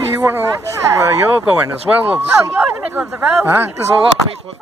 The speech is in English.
You want to watch where uh, you're going as well? Oh, you're in the middle of the road. Huh? There's a lot of people.